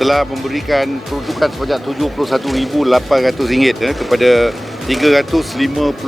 telah memberikan peruntukan sebanyak RM71,800 eh, kepada 359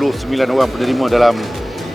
orang penerima dalam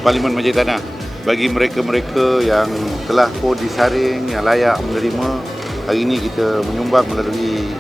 Parlimen Majlis Tanah. Bagi mereka-mereka yang telah pun disaring, yang layak menerima, hari ini kita menyumbang melalui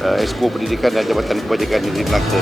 uh, Expo Pendidikan dan Jabatan Kebajikan Negeri Melaka.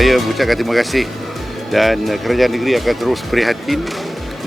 Saya ucapkan terima kasih dan uh, kerajaan negeri akan terus prihatin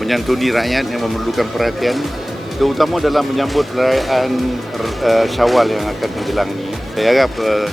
menyantuni rakyat yang memerlukan perhatian terutama dalam menyambut perayaan uh, Syawal yang akan menjelang ini. Saya harap uh,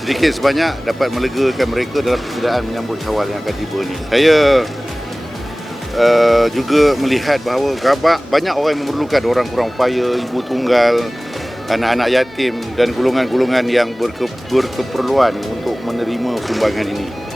sedikit sebanyak dapat melegakan mereka dalam keadaan menyambut Syawal yang akan tiba ini. Saya uh, juga melihat bahawa banyak orang yang memerlukan orang kurang upaya, ibu tunggal, anak-anak yatim dan golongan-golongan yang berke, berkeperluan untuk menerima sumbangan ini.